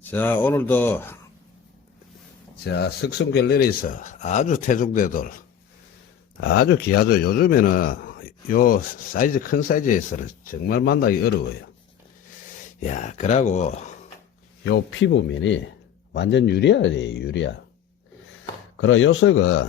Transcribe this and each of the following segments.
자, 오늘도, 자, 석성 갤러리에서 아주 태종대들, 아주 귀하죠. 요즘에는 요 사이즈, 큰 사이즈에서는 정말 만나기 어려워요. 야, 그러고 요 피부면이 완전 유리아예요, 유리아. 그리고 요석은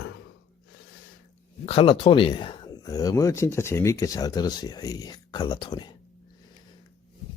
칼라 톤이 너무 진짜 재밌게 잘 들었어요, 이 칼라 톤이.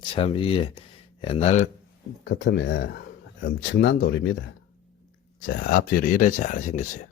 참, 이게 옛날 같으면 엄청난 돌입니다. 자, 앞뒤로 이래 잘 생겼어요.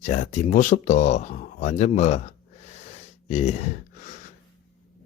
자, 뒷모습도 완전 뭐, 이,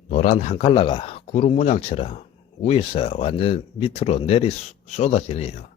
노란 한 칼라가 구름 모양처럼 위에서 완전 밑으로 내리 쏟- 쏟아지네요.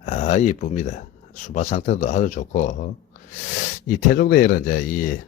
아, 이쁩니다. 수바 상태도 아주 좋고, 이 태종대에는 이제 이,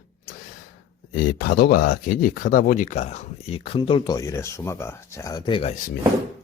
이 파도가 굉장히 크다 보니까 이 큰 돌도 이래 수마가 잘 돼가 있습니다.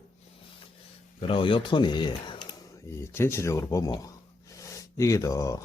그리고 요 톤이 이 전체적으로 보면 이게도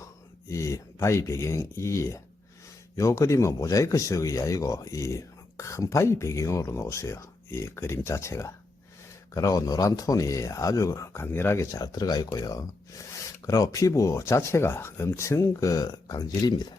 이 바위 배경이 요 그림은 모자이크 식이 아니고 이 큰 바위 배경으로 놓았어요. 이 그림 자체가. 그리고 노란 톤이 아주 강렬하게 잘 들어가 있고요. 그리고 피부 자체가 엄청 그 강질입니다.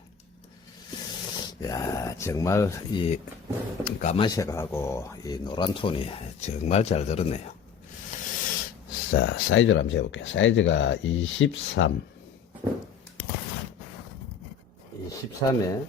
야, 정말 이 까만색하고 이 노란 톤이 정말 잘 들었네요. 자, 사이즈를 한번 재볼게요. 사이즈가 23. 23에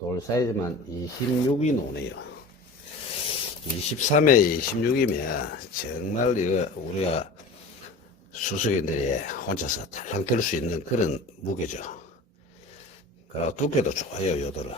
돌 사이즈만 26이 노네요. 23에 26이면 정말 이거 우리가 수석인들이 혼자서 달랑 들 수 있는 그런 무게죠. 그리고 두께도 좋아요, 요들은.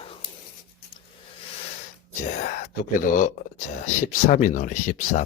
자, 두께도, 자, 13이 노네, 13.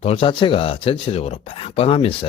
돌 자체가 전체적으로 빵빵하면서,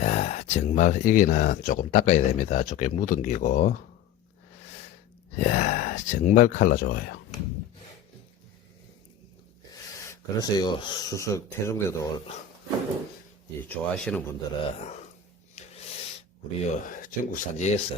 야, 정말 여기는 조금 닦아야 됩니다. 조금 묻은 기고. 야, 정말 칼라 좋아요. 그래서 요 수석 태종대도 이 좋아하시는 분들은 우리 요 전국 산지에서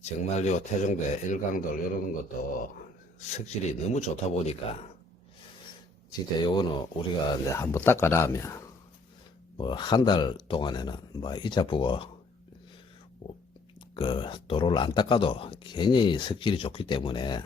정말 요 태종대 일강돌 이런 것도 석질이 너무 좋다 보니까 진짜 요거는 우리가 이제 한번 닦아나면 뭐 한 달 동안에는 뭐 이자쁘고 그 도로를 안 닦아도 괜히 석질이 좋기 때문에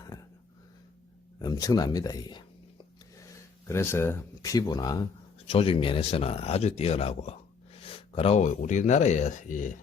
엄청납니다 이게. 그래서 피부나 조직 면에서는 아주 뛰어나고 그리고 우리나라의 이,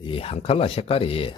이 한칼라 색깔이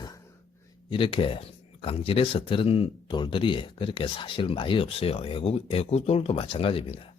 이렇게 강질에서 들은 돌들이 그렇게 사실 많이 없어요. 외국, 외국 돌도 마찬가지입니다.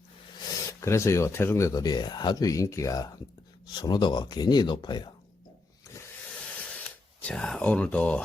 그래서 요 태종대 돌이 아주 인기가 선호도가 굉장히 높아요. 자, 오늘도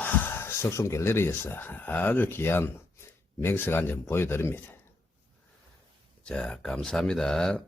석순 갤러리에서 아주 귀한 점 보여드립니다. 자, 감사합니다.